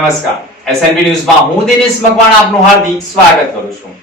નમસ્કાર. એસએનબી ન્યૂઝમાં હું દિનેશ મકવાણ આપનું હાર્દિક સ્વાગત કરું છું.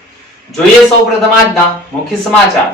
જોઈએ સૌપ્રથમ આજના મુખ્ય સમાચાર.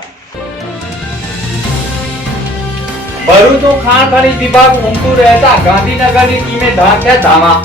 ભરૂચનો ખાણ ખનીજ વિભાગ ઊંઘતું રહેતા ગાંધીનગરની ટીમે ધાંખ્યા ધામા.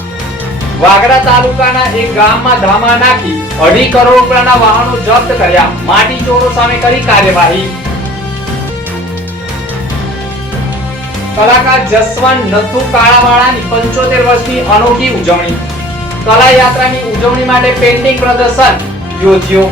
વાગરા તાલુકાના એક ગામમાં ધામા નાખી અઢી કરોડ રૂપિયાના વાહનો જપ્ત કર્યા. માટી ચોરો સામે કરી કાર્યવાહી. કલાકાર જસવંત નથુ કાળાવાળાની પંચોતેર વર્ષની અનોખી ઉજવણી. કલા યાત્રાની ઉજવણી માટે પેઇન્ટિંગ પ્રદર્શન યોજ્યો.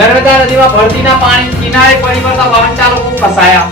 નર્મદા નદીમાં ભરતીના પાણી કિનારે પડી વળતા વાહન ચાલકો ફસાયા.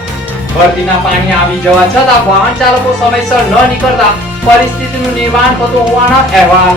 ભરતીના પાણી આવી જવા છતાં વાહન ચાલકો સમયસર ન નીકળતા પરિસ્થિતિનું નિર્માણ થતું હોવાના અહેવાલ.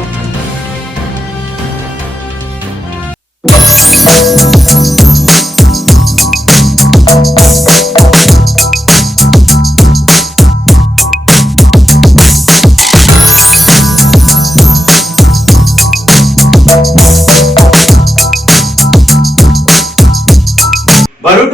ભરૂચનું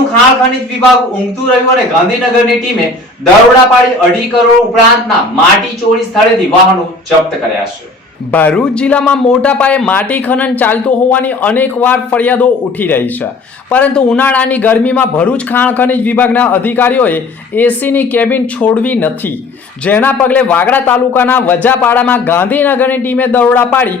ખાણ ખનીજ વિભાગ ઊંઘતું રહ્યું અને ગાંધીનગરની ટીમે દરોડા પાડી અઢી કરોડ ઉપરાંતના માટી ચોરી સ્થળેથી વાહનો જપ્ત કર્યા છે. ભરૂચ જિલ્લામાં મોટા પાયે માટી ખનન ચાલતું હોવાની અનેકવાર ફરિયાદો ઉઠી રહી છે. પરંતુ ઉનાળાની ગરમીમાં ભરૂચ ખાણ ખનીજ વિભાગના અધિકારીઓએ એસીની કેબિન છોડવી નથી. જેના પગલે વાગડા તાલુકાના વજાપાડામાં ગાંધીનગરની ટીમે દરોડા પાડી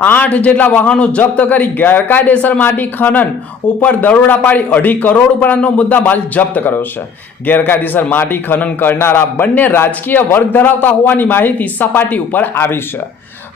આઠ જેટલા વાહનો જપ્ત કરી ગેરકાયદેસર માટી ખનન ઉપર દરોડા પાડી અઢી કરોડ ઉપરાંતનો મુદ્દામાલ જપ્ત કર્યો છે. ગેરકાયદેસર માટી ખનન કરનારા બંને રાજકીય વર્ગ ધરાવતા હોવાની માહિતી સપાટી ઉપર આવી છે.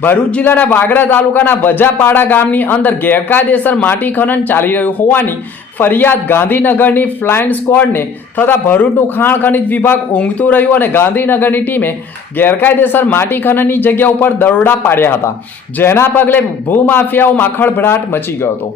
ભરૂચ જિલ્લાના વાગડા તાલુકાના વજાપાડા ગામની અંદર ગેરકાયદેસર માટી ખનન ચાલી રહ્યું હોવાની ફરિયાદ ગાંધીનગરની ફ્લાઇંગ સ્કોડને થતાં ભરૂચનું ખાણ ખનિજ વિભાગ ઊંઘતું રહ્યું અને ગાંધીનગરની ટીમે ગેરકાયદેસર માટી ખનનની જગ્યા ઉપર દરોડા પાડ્યા હતા, જેના પગલે ભૂમાફિયાઓ ખળભળાટ મચી ગયો હતો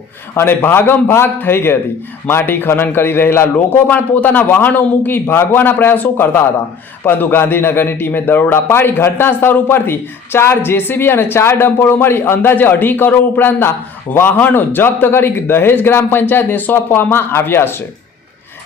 અને ભાગમ ભાગ થઈ ગઈ હતી. માટી ખનન કરી રહેલા લોકો પણ પોતાના વાહનો મૂકી ભાગવાના પ્રયાસો કરતા હતા, પરંતુ ગાંધીનગરની ટીમે દરોડા પાડી ઘટના સ્થળ ઉપરથી ચાર જેસીબી અને ચાર ડમ્પરો મળી અંદાજે અઢી કરોડ ઉપરાંતના વાહનો જપ્ત કરી દહેજ ગ્રામ પંચાયતને સોંપવામાં આવ્યા છે.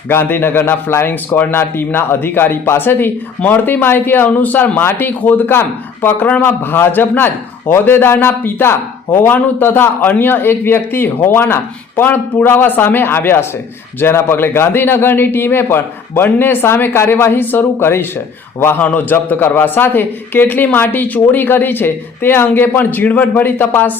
ગાંધીનગરના ફ્લાઇંગ સ્કોડના ટીમના અધિકારી પાસેથી મળતી માહિતી અનુસાર માટી ખોદકામ પ્રકરણમાં ભાજપના જ હોદ્દેદારના પિતા હોવાનું તથા અન્ય એક વ્યક્તિ હોવાના પણ પુરાવા સામે આવ્યા છે. જેના પગલે ગાંધીનગરની ટીમે પણ બંને સામે કાર્યવાહી શરૂ કરી છે. વાહનો જપ્ત કરવા સાથે કેટલી માટી ચોરી કરી છે તે અંગે પણ ઝીણવટભરી તપાસ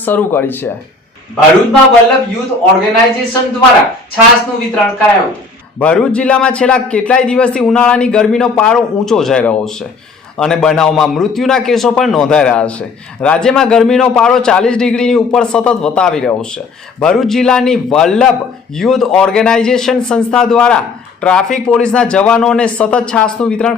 શરૂ કરી છે. ભરૂચમાં વલ્લભ યુથ ઓર્ગેનાઇઝેશન દ્વારા છાસનું વિતરણ કરાયું. ભરૂચ જિલ્લામાં છેલ્લા કેટલાય દિવસથી ઉનાળાની ગરમીનો પારો ઊંચો જઈ રહ્યો છે અને બનાવમાં મૃત્યુના કેસો પણ નોંધાઈ રહ્યા છે. રાજ્યમાં ગરમીનો પારો ચાલીસ ડિગ્રીની ઉપર સતત વતાવી રહ્યો છે. ભરૂચ જિલ્લાની વલ્લભ યુથ ઓર્ગેનાઇઝેશન સંસ્થા દ્વારા ટ્રાફિક પોલીસના જવાનોને સતત છાસનું વિતરણ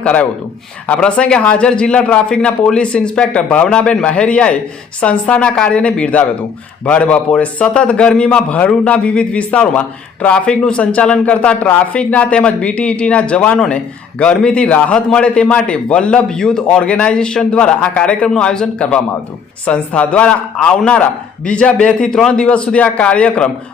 કરાયું હતું. આ પ્રસંગે હાજર જિલ્લા ટ્રાફિકના પોલીસ ઇન્સ્પેક્ટર ભાવનાબેન મહેરિયાએ સંસ્થાના કાર્યને બિરદાવ્યું હતું. ભર બપોરે સતત ગરમીમાં ભરૂચના વિવિધ વિસ્તારોમાં ટ્રાફિકનું સંચાલન કરતા ટ્રાફિકના તેમજ બીટીઈટીના જવાનોને ગરમીથી રાહત મળે તે માટે વલ્લભ યુથ ઓર્ગેનાઇઝેશન દ્વારા આ કાર્યક્રમનું આયોજન કરવામાં આવ્યું સંસ્થા દ્વારા આવનારા બીજા બેથી ત્રણ દિવસ સુધી આ કાર્યક્રમ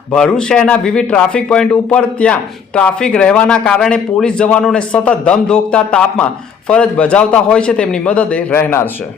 ભરૂચ શહેરના વિવિધ ટ્રાફિક પોઈન્ટ ઉપર ત્યાં ટ્રાફિક રહેવાના કારણે પોલીસ જવાનોને સતત ધમધોકતા તાપમાં ફરજ બજાવતા હોય છે, તેમની મદદે રહેનાર છે.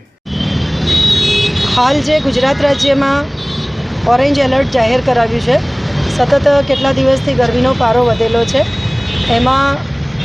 હાલ જે ગુજરાત રાજ્યમાં ઓરેન્જ એલર્ટ જાહેર કરાવ્યું છે, સતત કેટલા દિવસથી ગરમીનો પારો વધેલો છે, એમાં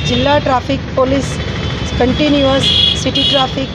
જિલ્લા traffic police continuous city traffic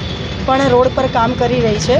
પણ રોડ પર કામ કરી રહી છે.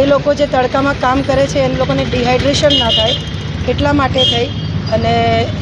એ લોકો જે તડકામાં કામ કરે છે, એ લોકોને ડિહાઇડ્રેશન ના થાય, એટલા માટે થઈ અને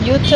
યુથ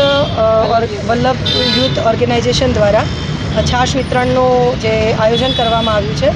વલ્લભ યુથ ઓર્ગેનાઇઝેશન દ્વારા છાશ વિતરણનું જે આયોજન કરવામાં આવ્યું છે.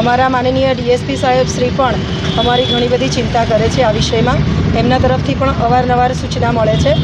અમારા માનનીય ડીએસપી સાહેબ શ્રી પણ અમારી ઘણી બધી ચિંતા કરે છે આ વિષયમાં. એમના તરફથી પણ અવારનવાર સૂચના મળે છે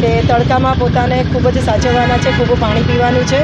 કે તડકામાં પોતાને ખૂબ જ સાચવવાના છે, ખૂબ પાણી પીવાનું છે,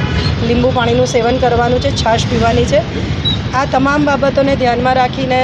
લીંબુ પાણીનું સેવન કરવાનું છે, છાશ પીવાની છે. આ તમામ બાબતોને ધ્યાનમાં રાખીને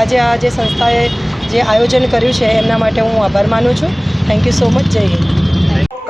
આજે આ જે સંસ્થાએ જે આયોજન કર્યું છે એમના માટે હું આભાર માનું છું. થેન્ક યુ સો મચ જય હિન્દ.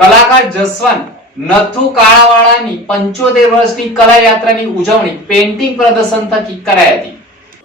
કલાકાર જસવંત નથુ કાળાવાળાની પંચોતેર વર્ષની કલા યાત્રાની ઉજવણી પેઇન્ટિંગ પ્રદર્શન થકી કરાઈ હતી.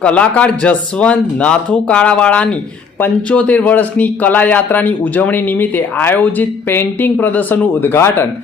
કલાકાર જસવંત નાથુ કાળાવાળાની પંચોતેર વર્ષની કલા યાત્રાની ઉજવણી નિમિત્તે આયોજિત પેઇન્ટિંગ પ્રદર્શનનું ઉદ્ઘાટન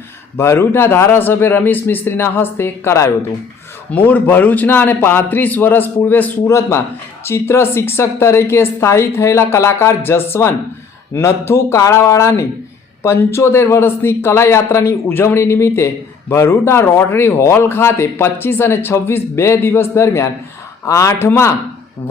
ભરૂચના ધારાસભ્ય રમેશ મિસ્ત્રીના હસ્તે કરાયું હતું. મૂળ ભરૂચના અને પાંત્રીસ વર્ષ પૂર્વે સુરતમાં ચિત્ર શિક્ષક તરીકે સ્થાયી થયેલા કલાકાર જસવંત નથુ કાળાવાળાની પંચોતેર વર્ષની કલાયાત્રાની ઉજવણી નિમિત્તે ભરૂચના રોટરી હોલ ખાતે પચીસ અને છવ્વીસ બે દિવસ દરમિયાન આઠમા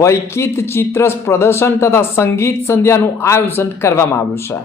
વૈકિત ચિત્ર પ્રદર્શન તથા સંગીત સંધ્યાનું આયોજન કરવામાં આવ્યું છે.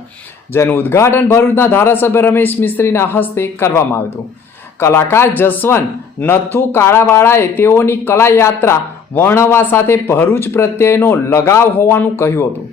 જેનું ઉદ્ઘાટન ભરૂચના ધારાસભ્ય રમેશ મિસ્ત્રીના હસ્તે કરવામાં આવ્યું હતું. કલાકાર જસવંત, નથુ કાળાવાળાએ તેઓની કલાયાત્રા વર્ણવા સાથે ભરૂચ પ્રત્યેનો લગાવ હોવાનું કહ્યું હતું.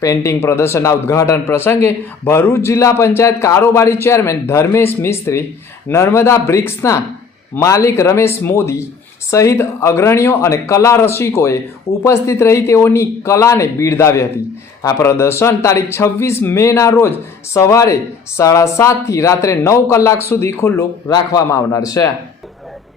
પેઇન્ટિંગ પ્રદર્શનના ઉદ્ઘાટન પ્રસંગે ભરૂચ જિલ્લા પંચાયત કારોબારી ચેરમેન ધર્મેશ મિસ્ત્રી, નર્મદા બ્રિક્સના માલિક રમેશ મોદી સહિત અગ્રણીઓ અને કલા રસિકોએ ઉપસ્થિત રહી તેઓની કલાને બિરદાવી હતી. આ પ્રદર્શન તારીખ છવ્વીસ મેના રોજ સવારે સાડા સાતથી રાત્રે નવ કલાક સુધી ખુલ્લું રાખવામાં આવનાર છે.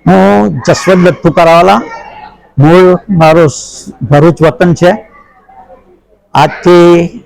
હું જસવંત કરાવાલા મૂળ મારું ભરૂચ વતન છે. આજથી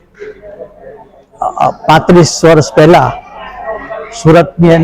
પાંત્રીસ વર્ષ પહેલા સુરતની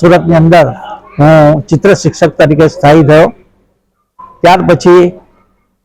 સુરતની અંદર હું ચિત્ર શિક્ષક તરીકે સ્થાયી થયો. ત્યાર પછી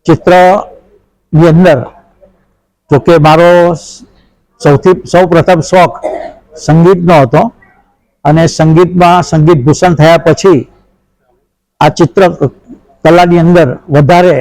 ચિત્રની અંદર જોકે મારો સૌથી, સૌ પ્રથમ શોખ સંગીતનો હતો. અને સંગીતમાં સંગીત ભૂષણ થયા પછી આ ચિત્ર કલાની અંદર વધારે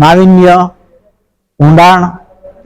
નાવીન્ય, ઊંડાણ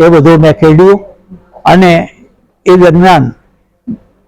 એ બધું મેં ખેડ્યું. અને એ દરમિયાન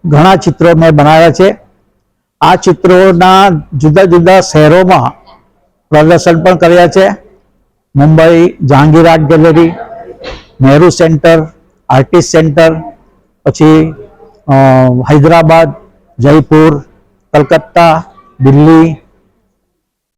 ઘણા ચિત્રો મેં બનાવ્યા છે. આ ચિત્રોના જુદા જુદા શહેરોમાં પ્રદર્શન પણ કર્યા છે. Mumbai Jehangir art gallery, Nehru centre, artist centre, પછી હૈદરાબાદ, જયપુર, કલકત્તા, દિલ્હી,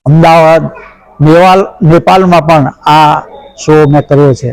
અમદાવાદ નેપાલ નેપાલમાં પણ આ શો મેં કર્યો છે.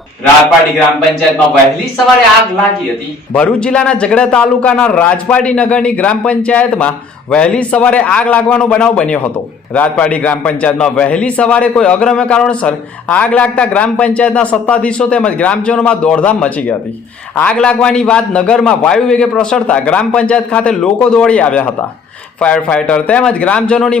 રાજપાટી ગ્રામ પંચાયતમાં વહેલી સવારે ભરૂચ જિલ્લાના ઝઘડા તાલુકાના રાજપાડી નગરની ગ્રામ પંચાયતમાં વહેલી સવારે આગ લાગવાનો બનાવ બન્યો હતો. રાજપાડી ગ્રામ પંચાયતમાં વહેલી સવારે કોઈ અગ્રમ્ય કારણોસર આગ લાગતા ગ્રામ પંચાયતના સત્તાધીશો તેમજ ગ્રામજનોમાં દોડધામ મચી ગઈ હતી. આગ લાગવાની વાત નગરમાં વાયુ વેગે પ્રસરતા ગ્રામ પંચાયત ખાતે લોકો દોડી આવ્યા હતા. ફાયર ફાઇટર તેમજ ગ્રામજનોની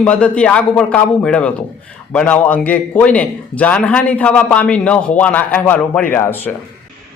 મદદથી આગ ઉપર કાબુ મેળવ્યો હતો. બનાવ અંગે કોઈને જાનહાનિ થવા પામી ન હોવાના અહેવાલો મળી રહ્યા છે.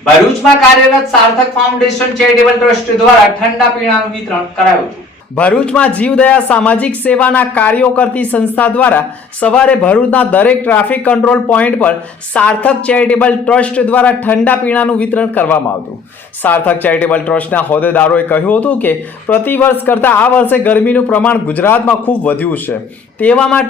ભરૂચમાં કાર્યરત સાર્થક ફાઉન્ડેશન ચેરિટેબલ ટ્રસ્ટ દ્વારા ઠંડા પીણાનું વિતરણ કરાયું હતું. ભરૂચમાં જીવદયા સામાજિક સેવાના કાર્યો કરતી સંસ્થા દ્વારા સવારે ભરૂચના દરેક ટ્રાફિક કંટ્રોલ પોઈન્ટ પર સાર્થક ચેરિટેબલ ટ્રસ્ટ દ્વારા ઠંડા પીણાનું વિતરણ કરવામાં આવતું. સાર્થક ચેરિટેબલ ટ્રસ્ટના હોદ્દેદારોએ કહ્યું હતું કે પ્રતિવર્ષ કરતાં આ વર્ષે ગરમીનું પ્રમાણ ગુજરાતમાં ખૂબ વધ્યું છે. તેવામાં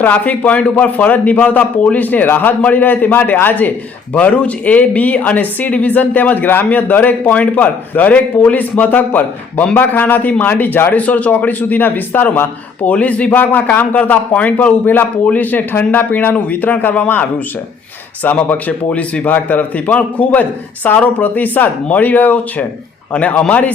ટ્રાફિક પોઈન્ટ ઉપર ફરજ નિભાવતા પોલીસને રાહત મળી રહે તે માટે આજે ભરૂચ એ બી અને સી ડિવિઝન તેમજ ગ્રામ્ય દરેક પોઈન્ટ પર દરેક પોલીસ મથક પર બંબાખાનાથી માંડી જાડેશ્વર ચોકડી સુધીના વિસ્તારોમાં પોલીસ વિભાગમાં કામ કરતા પોઈન્ટ પર ઉભેલા પોલીસને ઠંડા પીણાનું વિતરણ કરવામાં આવ્યું છે. સામપક્ષે પોલીસ વિભાગ તરફથી પણ ખૂબ જ સારો પ્રતિસાદ મળી રહ્યો છે અને અમારી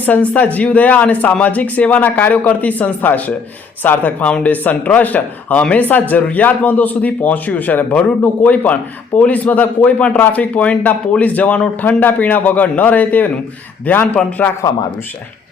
સંસ્થા જીવદયા અને સામાજિક સેવાના કાર્યો કરતી સંસ્થા છે. સાર્થક ફાઉન્ડેશન ટ્રસ્ટ હંમેશા જરૂરિયાતમંદો સુધી પહોંચ્યું છે અને ભરૂચનું કોઈ પણ પોલીસ મથક, કોઈ પણ ટ્રાફિક પોઈન્ટના પોલીસ જવાનો ઠંડા પીણા વગર ન રહે તેનું ધ્યાન પણ રાખવામાં આવ્યું છે.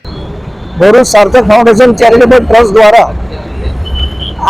ભરૂચ સાર્થક ફાઉન્ડેશન ચેરિટેબલ ટ્રસ્ટ દ્વારા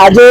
આજે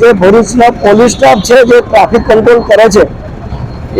જે ભરૂચના પોલીસ સ્ટાફ છે, જે ટ્રાફિક કંટ્રોલ કરે છે,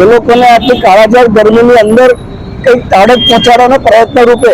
એ લોકોને આટલી કાળાજાર ગરમીની અંદર કંઈક તાડક પહોંચાડવાનો પ્રયત્ન રૂપે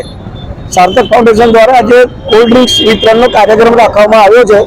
સાર્થક ફાઉન્ડેશન દ્વારા આજે કોલ્ડ ડ્રિંક્સ વિતરણનો કાર્યક્રમ રાખવામાં આવ્યો છે.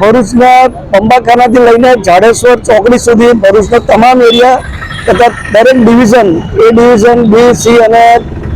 ભરૂચના પંબાખાનાથી લઈને જાડેશ્વર ચોકડી સુધી ભરૂચના તમામ એરિયા તથા દરેક division, A division, B, C અને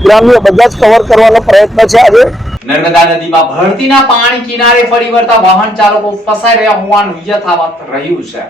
ગ્રામ્ય બધા જ કવર કરવાનો પ્રયત્ન છે આજે. નર્મદા નદીમાં ભરતીના પાણી કિનારે ફરી વળતા વાહન ચાલકો ફસાઈ રહ્યા હોવાનું યથાવત રહ્યું છે.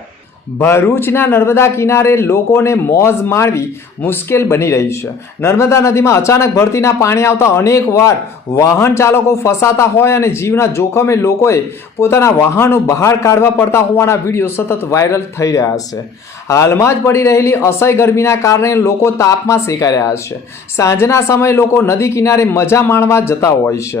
ભરૂચના નર્મદા કિનારે લોકોને મોજ માણવી મુશ્કેલ બની રહી છે. નર્મદા નદીમાં અચાનક ભરતીના પાણી આવતા અનેક વાર વાહન ચાલકો ફસાતા હોય અને જીવના જોખમે લોકોએ પોતાના વાહનો બહાર કાઢવા પડતા હોવાના વીડિયો સતત વાયરલ થઈ રહ્યા છે. હાલમાં જ પડી રહેલી અસહ્ય ગરમીના કારણે લોકો તાપમાં શેકાઈ રહ્યા છે. સાંજના સમયે લોકો નદી કિનારે મજા માણવા જતા હોય છે.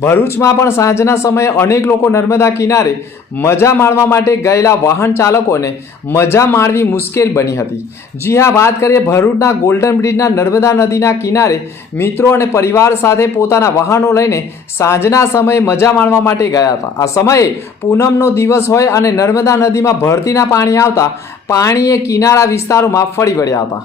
ભરૂચમાં પણ સાંજના સમયે અનેક લોકો નર્મદા કિનારે મજા માણવા માટે ગયેલા વાહન ચાલકોને મજા માણવી મુશ્કેલ બની હતી. જી હા, વાત કરીએ ભરૂચના ગોલ્ડન બ્રિજના નર્મદા નદીના કિનારે મિત્રો અને પરિવાર સાથે પોતાના વાહનો લઈને સાંજના સમયે મજા માણવા માટે ગયા હતા. આ સમયે પૂનમનો દિવસ હોય અને નર્મદા નદીમાં ભરતીના પાણી આવતા પાણીએ કિનારા વિસ્તારોમાં ફરી વળ્યા હતા.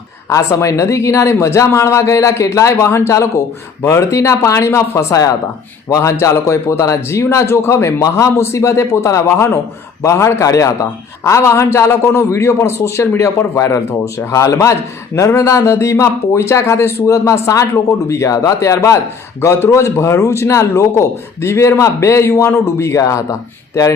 આ સમયે નદી કિનારે મજા માણવા ગયેલા કેટલાય વાહન ચાલકો ભરતીના પાણીમાં ફસાયા હતા. વાહન ચાલકોએ પોતાના જીવના જોખમે મહા મુસીબતે પોતાના વાહનો બહાર કાઢ્યા હતા. આ વાહન ચાલકોનો વીડિયો પણ સોશિયલ મીડિયા પર વાયરલ થયો છે. હાલમાં જ નર્મદા નદીમાં પોઈચા ખાતે સુરતમાં સાઠ લોકો ડૂબી ગયા હતા. ત્યારબાદ ગતરોજ ભરૂચના લોકો દિવેરમાં બે યુવાનો ડૂબી ગયા હતા. ત્યારે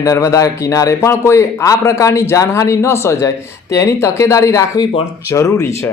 નર્મદા કિનારે પણ કોઈ આ પ્રકારની જાનહાનિ ન સર્જાય તેની તકેદારી રાખવી પણ જરૂરી છે.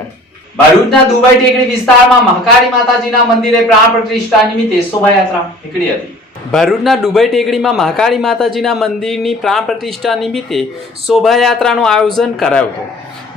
ભરૂચના દુબઈ ટેકડી વિસ્તારમાં મહાકાળી માતાજીના મંદિરે પ્રાણ પ્રતિષ્ઠા નિમિત્તે શોભાયાત્રા નીકળી હતી. ભરૂચના દુબઈ ટેકડીમાં મહાકાળી માતાજીના મંદિરની પ્રાણ પ્રતિષ્ઠા નિમિત્તે શોભાયાત્રાનું આયોજન કરાયું હતું.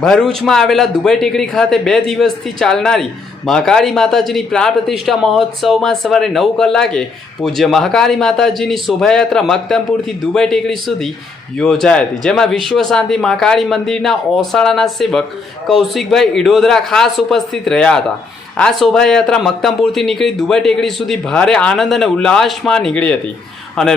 ભરૂચમાં આવેલા દુબઈ ટેકડી ખાતે બે દિવસથી ચાલનારી મહાકાળી માતાજીની પ્રાણ પ્રતિષ્ઠા મહોત્સવમાં સવારે નવ કલાકે પૂજ્ય મહાકાળી માતાજીની શોભાયાત્રા મક્તમપુરથી દુબઈ ટેકરી સુધી યોજાઈ હતી, જેમાં વિશ્વ શાંતિ મહાકાળી મંદિરના ઓસાળાના સેવક કૌશિકભાઈ ઇડોદરા ખાસ ઉપસ્થિત રહ્યા હતા. આ શોભાયાત્રા મક્તમપુરથી નીકળી દુબઈ ટેકરી સુધી ભારે આનંદ અને ઉલ્લાસમાં નીકળી હતી અને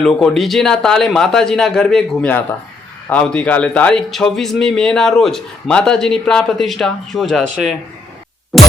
લોકો ડીજેના તાલે માતાજીના ગરબે ઘૂમ્યા હતા. આવતીકાલે તારીખ છવ્વીસમી મેના રોજ માતાજીની પ્રાણ પ્રતિષ્ઠા યોજાશે. અંતમાં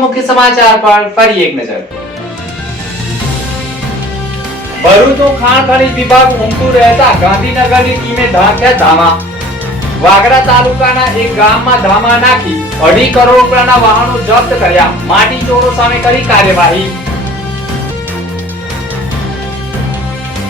મુખ્ય સમાચાર પર ફરી એક નજર ભરૂચનો ખાણ ખનીજ વિભાગ ઊંઘતું રહેતા ગાંધીનગરની ટીમે ઢાંક્યા ધામા વાગરા તાલુકાના એક ગામમાં ધામા નાખી અઢી કરોડ રૂપિયાના વાહનો જપ્ત કર્યા. માટી ચોરો સામે કરી કાર્યવાહી.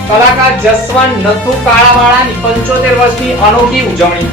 કલાકાર જસવંત નથુ કાળાવાળાની પંચોતેર વર્ષની અનોખી ઉજવણી.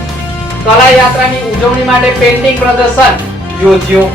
કલા યાત્રાની ઉજવણી માટે પેઇન્ટિંગ પ્રદર્શન, યોજ્યો.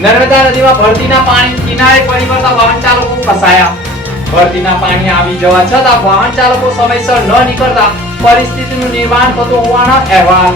નર્મદા નદીમાં ભરતીના પાણી, કિનારે પરિવર્તા વાહન ચાલકો ફસાયા. ભરતીના પાણી આવી જવા છતાં વાહન ચાલકો સમયસર ન નીકળતા પરિસ્થિતિનું નિર્માણ થતું હોવાના અહેવાલ.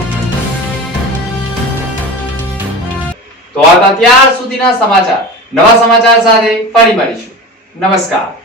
તો આ હતા ત્યાર સુધીના સમાચાર. નવા સમાચાર સાથે ફરી મળીશું. નમસ્કાર.